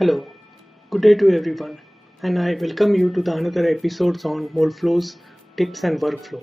Hello, good day to everyone, and I welcome you to the another episodes on Moldflow's tips and workflow.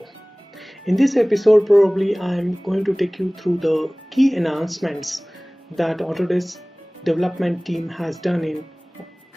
In this episode, probably I'm going to take you through the key announcements that Autodesk development team has done in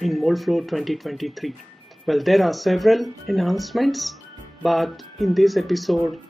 in Moldflow 2023. Well, there are several announcements, but in this episode,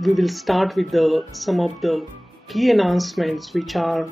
we will start with the some of the key announcements which are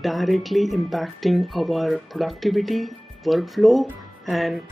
directly impacting our productivity, workflow, and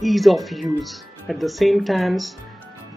ease of use. At the same times,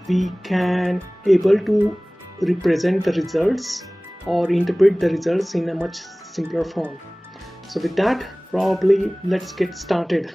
we can able to represent the results or interpret the results in a much simpler form. So with that, probably let's get started.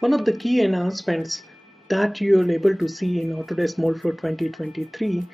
One of the key announcements that you're able to see in Autodesk Moldflow 2023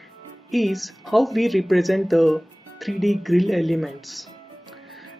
is how we represent the 3D grill elements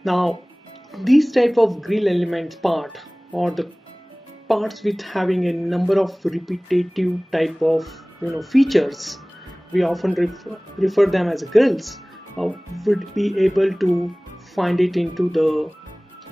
now these type of grill elements part or the parts with having a number of repetitive type of you know features we often refer, refer them as grills uh, would be able to find it into the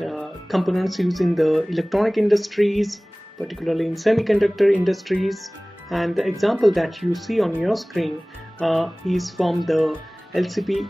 uh, components used in the electronic industries particularly in semiconductor industries. And the example that you see on your screen uh, is from the LCP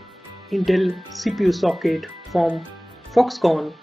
Intel CPU socket from Foxconn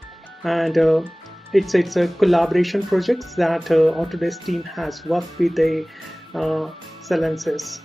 and uh, it's it's a collaboration project that uh, Autodesk team has worked with a uh, Celanese.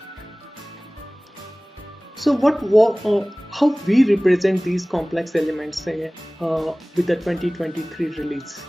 So what, what uh, how we represent these complex elements uh, uh, with the 2023 release?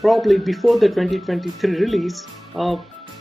Probably before the 2023 release, uh,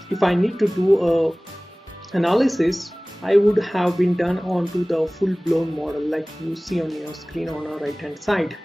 if I need to do a analysis I would have been done onto the full-blown model like you see on your screen on our right hand side.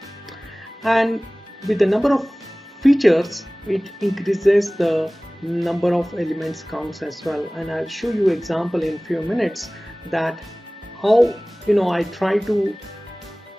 And with the number of features it increases the number of elements counts as well. And I'll show you example in few minutes that how you know I try to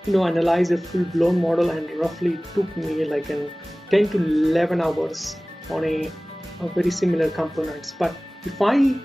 you know analyze a full-blown model and roughly took me like an 10 to 11 hours on a, a very similar components. But if I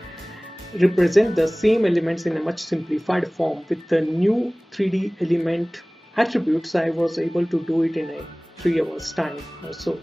represent the same elements in a much simplified form. With the new 3D element attributes I was able to do it in a three hours time or so.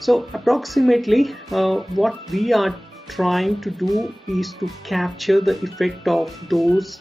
So approximately uh, what we are trying to do is to capture the effect of those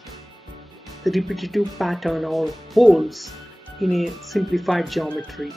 repetitive pattern or holes in a simplified geometry.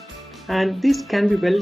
And this can be well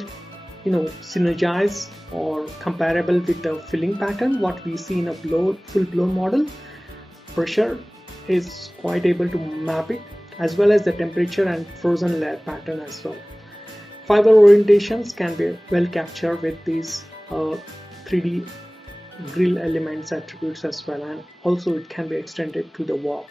you know synergize or comparable with the filling pattern what we see in a blow, full blown model pressure is quite able to map it as well as the temperature and frozen layer pattern as well. Fiber orientations can be well captured with these uh, 3d grill elements attributes as well and also it can be extended to the warp.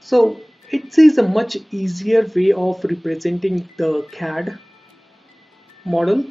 So it is a much easier way of representing the CAD model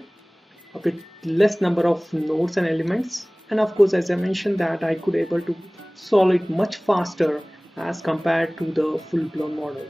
with less number of nodes and elements. And of course as I mentioned that I could able to solve it much faster as compared to the full-blown model.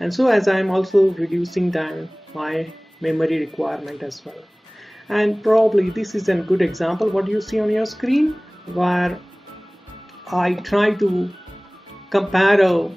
And so as I am also reducing down my memory requirement as well. And probably this is a good example what you see on your screen where I try to compare a,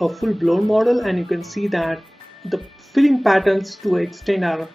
a full-blown model and you can see that the filling patterns to extend are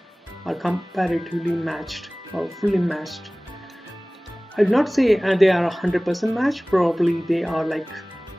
are comparatively matched or fully matched. I would not say uh, they are 100% matched, probably they are like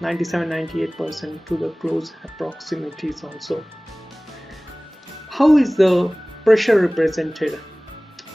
97-98% to the close approximities also. How is the pressure represented?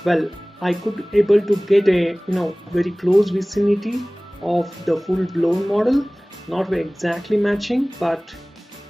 Well, I could able to get a you know very close vicinity of the full blown model, not exactly matching, but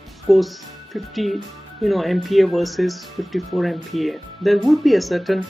of course 50 you know MPa versus 54 MPa there would be a certain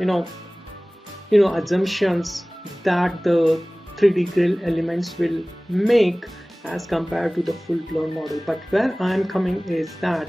you know you know assumptions that the 3D grill elements will make as compared to the full-blown model. But where I'm coming is that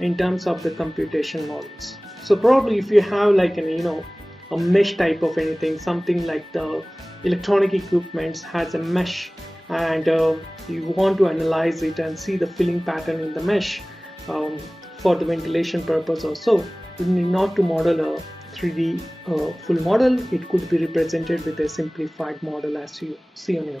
in terms of the computation models. So probably if you have like an you know a mesh type of anything something like the electronic equipments has a mesh and uh, you want to analyze it and see the filling pattern in the mesh um, for the ventilation purpose or so. You need not to model a 3D uh, full model, it could be represented with a simplified model as you see on your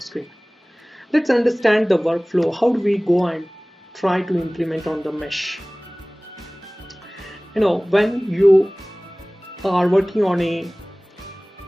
screen. Let's understand the workflow. How do we go and try to implement on the mesh? you know when you are working on a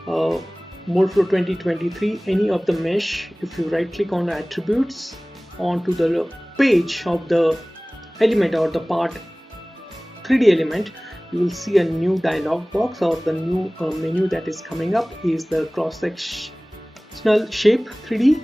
uh, Moldflow 2023 any of the mesh if you right click on attributes onto the page of the element or the part 3d element you will see a new dialog box or the new uh, menu that is coming up is the cross sectional shape 3d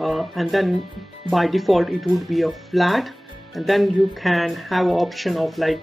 uh, and then by default it would be a flat and then you can have option of like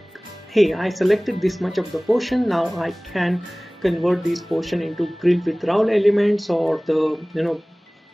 hey I selected this much of the portion now I can convert this portion into grill with round elements or the you know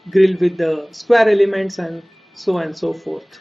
grill with the square elements and so on and so forth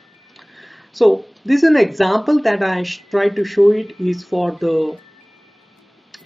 so this is an example that I try to show it is for the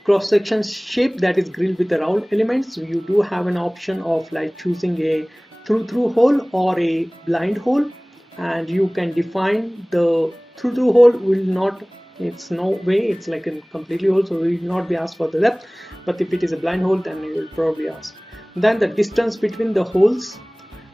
cross section shape that is grilled with the round elements. You do have an option of like choosing a through through hole or a blind hole. And you can define the through through hole will not it's no way it's like a completely hole so we will not be asked for the depth. But if it is a blind hole then you will probably ask. Then the distance between the holes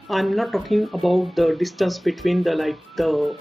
I'm not talking about the distance between the like the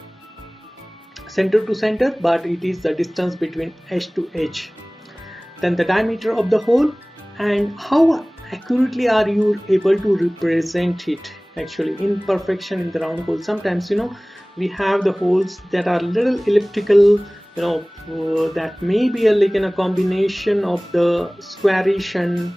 center to center but it is the distance between edge to edge then the diameter of the hole and how accurately are you able to represent it? Actually imperfection in the round hole sometimes you know we have the holes that are little elliptical you know uh, that may be a, like in a combination of the squarish and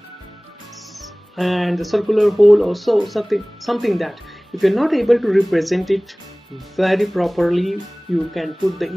and the circular hole or so something something that. If you're not able to represent it very properly you can put the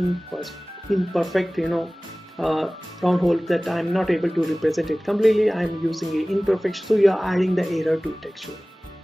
imperfect you know uh, round hole that I'm not able to represent it completely. I'm using a imperfection. So you're adding the error to actually.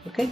Okay?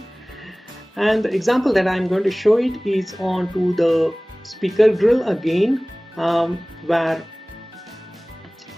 And the example that I'm going to show it is on to the speaker grill again um, where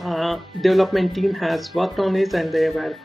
uh, development team has worked on it and they were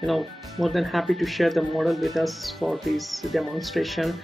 you know more than happy to share the model with us for this demonstration.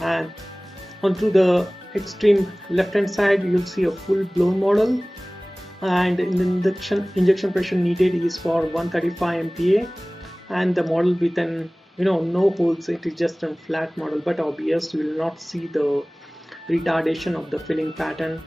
And onto the extreme left hand side you'll see a full blown model. And the injection injection pressure needed is for 135 MPa and the model with an you know no holes it is just a flat model. But obvious you will not see the retardation of the filling pattern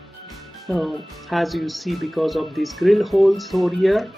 uh, as you see because of these grill holes over here.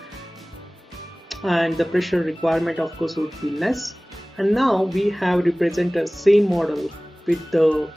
And the pressure requirement of course would be less. And now we have represented same model with the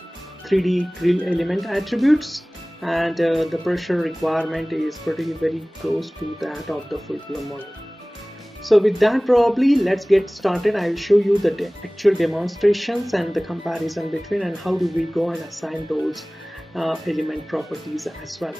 3d grill element attributes and uh, the pressure requirement is pretty very close to that of the full flow model. So with that probably let's get started. I will show you the de actual demonstrations and the comparison between and how do we go and assign those uh, element properties as well.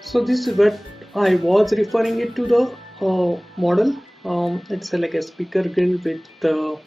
So this is what I was referring it to the uh, model. Um, it's like a speaker grill with a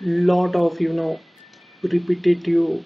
lot of you know repetitive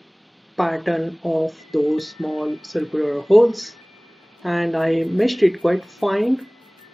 pattern of those small circular holes. And I meshed it quite fine.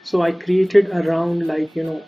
So I created around like you know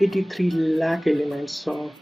83 lakh elements so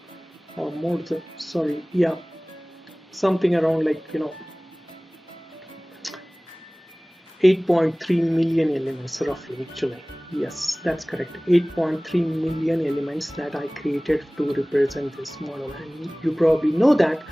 or more. Than, sorry yeah. Something around like you know 8.3 million elements roughly actually yes that's correct 8.3 million elements that I created to represent this model and you probably know that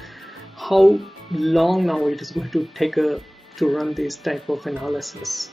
how long now it is going to take a, to run this type of analysis.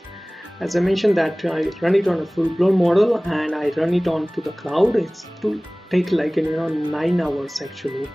As I mentioned that I run it on a full-blown model and I run it onto the cloud. It's to take like you know nine hours actually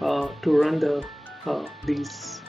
uh, to run the uh, these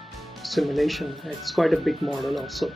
simulation. It's quite a big model also.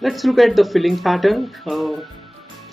Let's look at the filling pattern. Uh,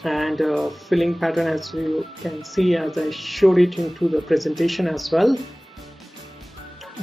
and uh, filling pattern as you can see as I showed it into the presentation as well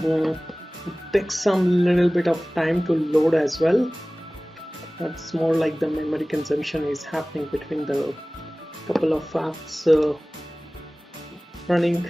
uh, takes some little bit of time to load as well that's more like the memory consumption is happening between the couple of apps uh, running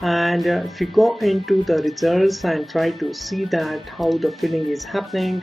and uh, if you go into the results and try to see that how the filling is happening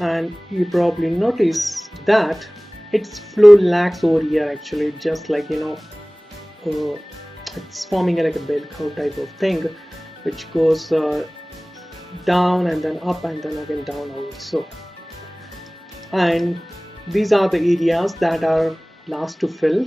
and you probably notice that its flow lags over here actually. Just like you know uh, it's forming like a bell curve type of thing which goes uh, down and then up and then again down also. And these are the areas that are last to fill.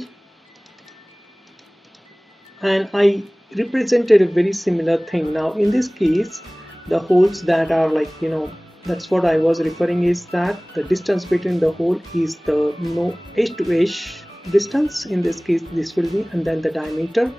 And I represented a very similar thing. Now in this case the holes that are like you know that's what I was referring is that the distance between the hole is the no edge to edge distance. In this case this will be and then the diameter.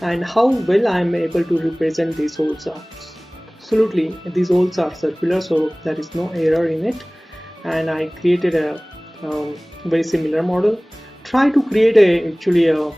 And how well I am able to represent these holes are. Absolutely these holes are circular so there is no error in it. And I created a um, very similar model. Try to create a actually a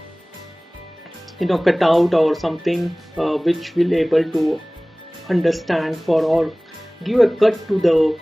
you know cutout or something uh, which will able to understand for or give a cut to the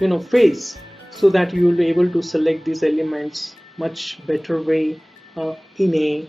you know face so that you will be able to select these elements much better way uh, in a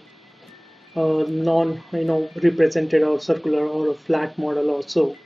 uh, non you know represented or circular or a flat model also.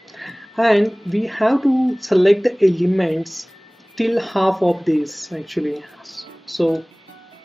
And we have to select the elements till half of this actually. So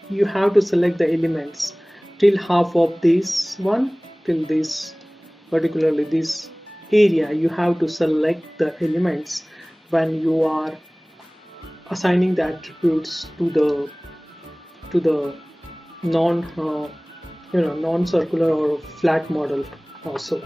you have to select the elements till half of this one till this particularly this area you have to select the elements when you are assigning the attributes to the to the non uh, you know non-circular or flat model also.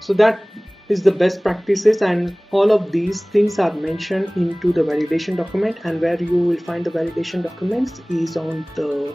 So that is the best practices and all of these things are mentioned into the validation document and where you will find the validation documents is on the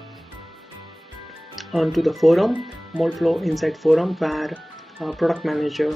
onto the forum Moldflow Insight forum where uh, product manager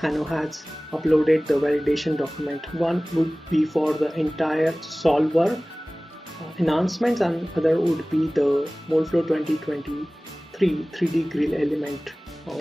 Hanno has uploaded the validation document one would be for the entire solver uh, enhancements and other would be the Moldflow 2023 three 3D grill element or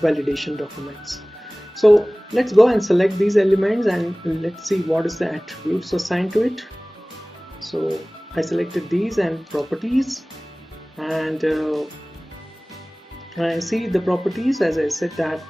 validation documents. So let's go and select these elements and let's see what is the attributes assigned to it. So I selected these and properties and uh, I see the properties as I said that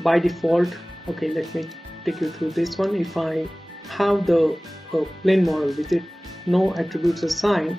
by default. Okay let me take you through this one. If I have the uh, plain model with it no attributes assigned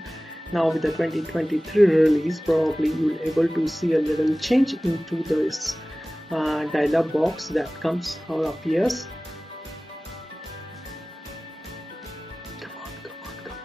now with the 2023 release probably you'll able to see a little change into this uh, dialog box that comes or appears come on come on come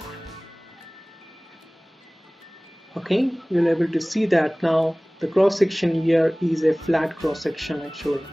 on. Okay you'll able to see that now the cross section here is a flat cross section actually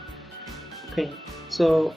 okay so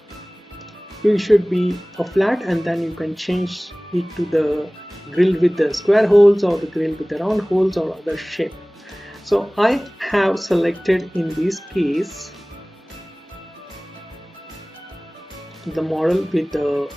you should be a flat and then you can change it to the grill with the square holes or the grill with the round holes or other shape. So I have selected in this case the model with the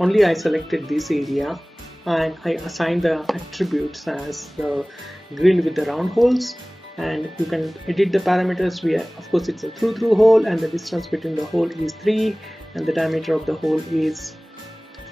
only I selected this area and I assigned the attributes as the grill with the round holes and you can edit the parameters we of course it's a through through hole and the distance between the hole is 3 and the diameter of the hole is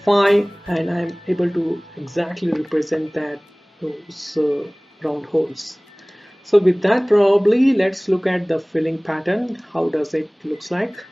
5 and I'm able to exactly represent that those uh, round holes. So with that probably let's look at the filling pattern. How does it looks like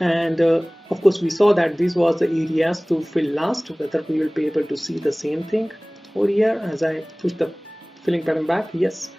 and uh, of course we saw that this was the areas to fill last whether we will be able to see the same thing over here. As I push the filling pattern back yes.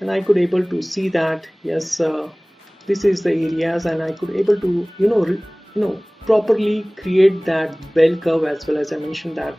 And I could able to see that yes uh, this is the areas and I could able to you know you know properly create that bell curve as well. As I mentioned that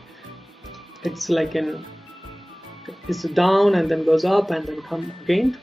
it's like an it's down and then goes up and then come again.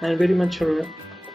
And very much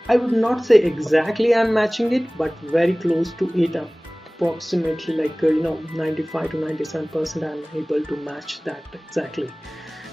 I would not say exactly I'm matching it but very close to it approximately like uh, you know 95 to 97 percent I'm able to match that exactly.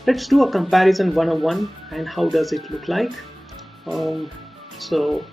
Let's do a comparison 101 and how does it look like. Um, so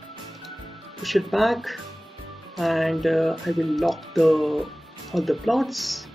push it back and uh, I will lock the all the plots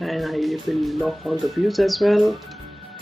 and I will lock all the views as well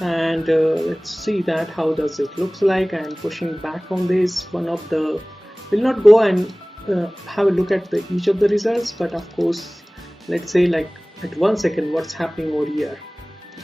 and uh, let's see that how does it looks like. And pushing back on this. One of the will not go and uh, have a look at the each of the results but of course let's say like at one second what's happening over here.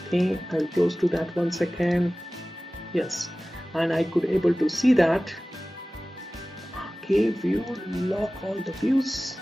Okay I'll close to that one second. Yes. And I could able to see that. Okay view lock all the views.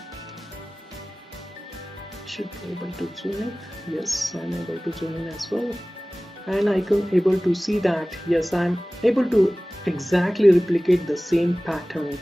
Should be able to zoom in. Yes I'm able to zoom in as well and I can able to see that yes I'm able to exactly replicate the same pattern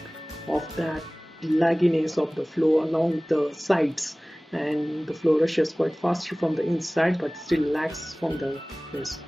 of that lagginess of the flow along the sides and the flow rushes quite faster from the inside but still lags from the face.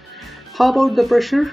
How about the pressure?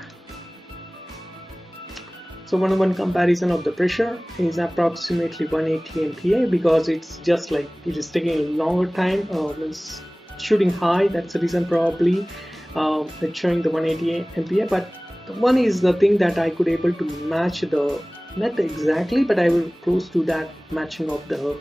so one on one comparison of the pressure is approximately 180 MPa because it's just like it is taking a longer time uh, it's shooting high that's the reason probably uh, showing the 180 MPa but one is the thing that I could able to match the not exactly but I will close to that matching of the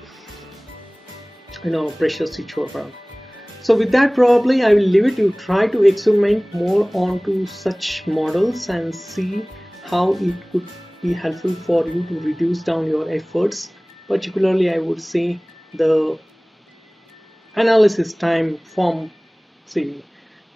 you know pressure switchover so with that probably I will leave it. To try to experiment more onto such models and see how it could be helpful for you to reduce down your efforts. Particularly I would say the analysis time from say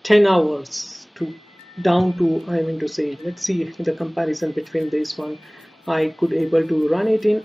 10 hours to down to I mean to say let's see the comparison between this one. I could able to run it in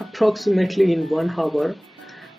approximately in one hour.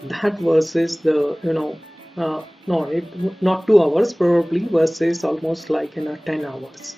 That versus the you know uh, no it not two hours probably versus almost like in a 10 hours.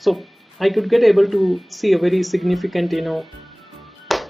So I could get able to see a very significant you know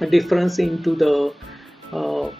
a difference into the uh,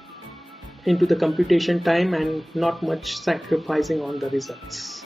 into the computation time and not much sacrificing on the results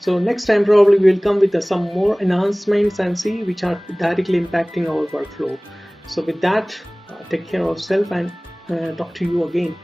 so next time probably we'll come with uh, some more enhancements and see which are directly impacting our workflow. So with that uh, take care of self and uh, talk to you again.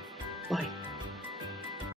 Bye